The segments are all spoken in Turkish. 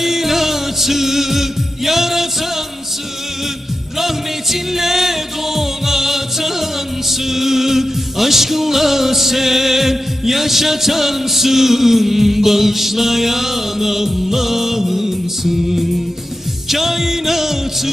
kainatı yaratansın Rahmetinle donatansın Aşkınla sen yaşatansın. Bağışlayan Allah'ımsın Kainatı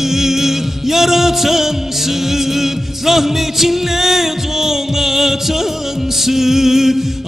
yaratansın. Rahmetinle donatansın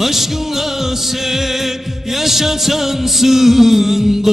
Aşkınla sen yaşatansın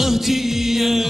Allah diye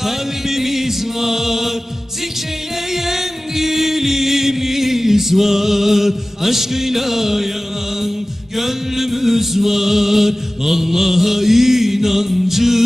kalbimiz var. Zikreyleyen dilimiz var. Aşkıyla yanan gönlümüz var. Allah'a inancımız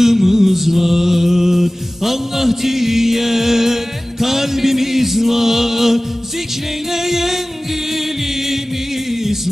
var. Allah diye kalbimiz var. Zikreyleyen dilimiz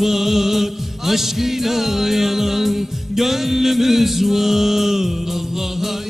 var Aşkıyla yanan gönlümüz var. Allah'a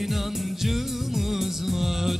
inancımız var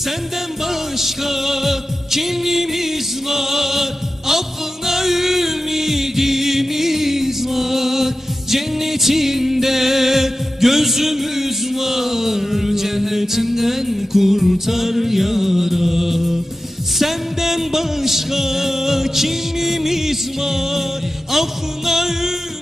Senden başka kimliğimiz var? Affına ümidimiz var. Cennetinde gözümüz var. Cennetinden kurtar ya Rab. Senden başka kimliğimiz var? Affına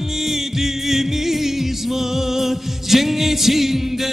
ümidimiz var. Cennetinde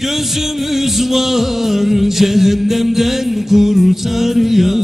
gözümüz var Cehennemden kurtar ya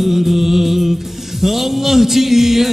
Allah diye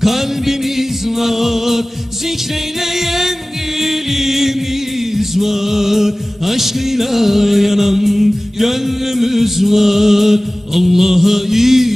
kalbimiz var. Zikreyleyen dilimiz var. Aşkıyla yanan gönlümüz var. Allah'a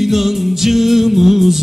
inancımız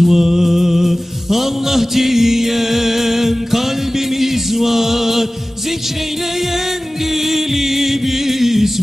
var. Allah diyen kalbimiz var. Zikreyleyen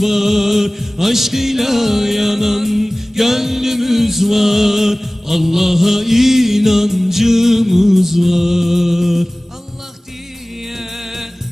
var. Aşkıyla yanan gönlümüz var. Allah'a inancımız var. Allah diye.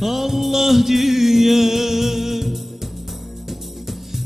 Allah diye.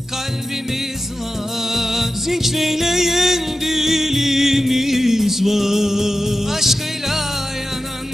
Kalbimiz var. Zikreyleyen dilimiz var. Aşkıyla yanan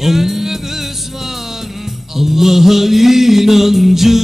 gönlümüz var Allah'a inancımız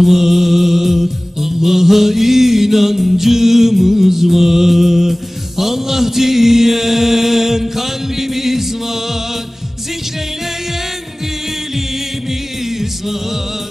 var. Allah'a inancımız var. Allah diyen kalbimiz var. Zikreyleyen dilimiz var.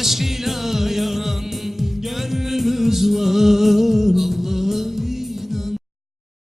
Aşkıyla